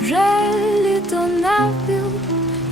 вже літо навпіл,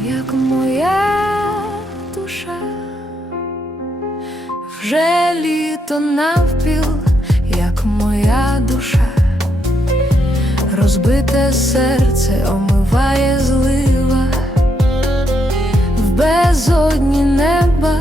як моя душа, вже літо навпіл, як моя душа, розбите серце омиває злива, в безодні неба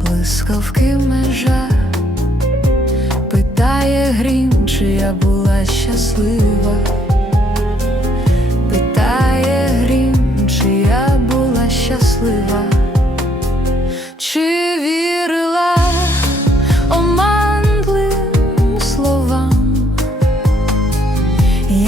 блискавки межа. Питає грім, чи я була щаслива.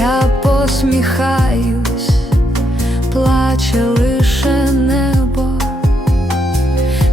Я посміхаюсь, плаче лише небо,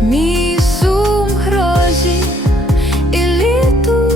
мій сум грозі і літу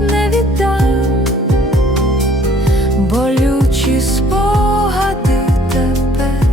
не віддам, болючі спогади тепер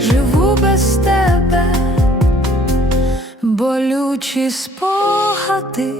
живу без тебе, болючі спогади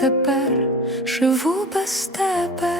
тепер живу без тебе,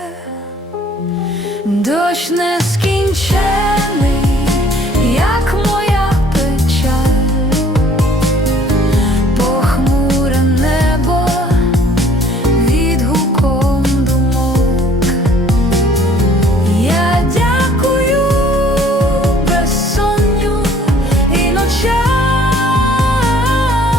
дощ нескінчений,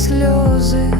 сльози,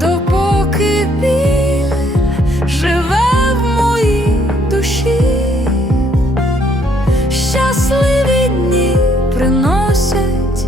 допоки біль живе в моїй душі, щасливі дні приносять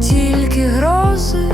тільки грози.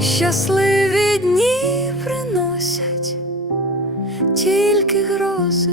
Щасливі дні приносять тільки грози,